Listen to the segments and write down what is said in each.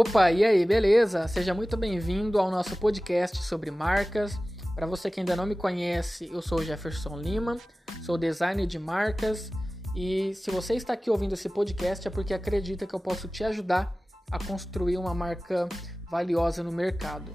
Opa, e aí, beleza? Seja muito bem-vindo ao nosso podcast sobre marcas. Para você que ainda não me conhece, eu sou Jefferson Lima, sou designer de marcas e se você está aqui ouvindo esse podcast é porque acredita que eu posso te ajudar a construir uma marca valiosa no mercado.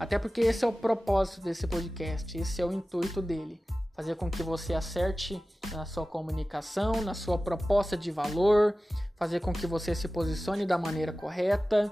Até porque esse é o propósito desse podcast, esse é o intuito dele fazer com que você acerte na sua comunicação, na sua proposta de valor, fazer com que você se posicione da maneira correta,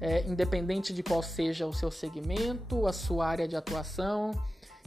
é, independente de qual seja o seu segmento, a sua área de atuação,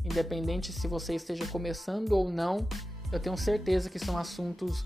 independente se você esteja começando ou não, eu tenho certeza que são assuntos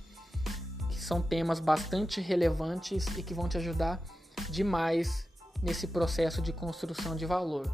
que são temas bastante relevantes e que vão te ajudar demais nesse processo de construção de valor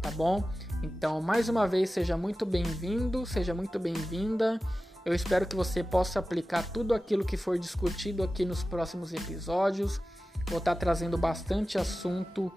tá bom? Então, mais uma vez, seja muito bem-vindo, seja muito bem-vinda. Eu espero que você possa aplicar tudo aquilo que for discutido aqui nos próximos episódios. Vou estar trazendo bastante assunto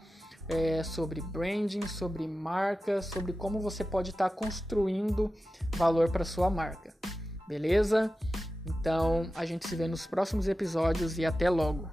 é, sobre branding, sobre marcas, sobre como você pode estar construindo valor para sua marca. Beleza? Então, a gente se vê nos próximos episódios e até logo.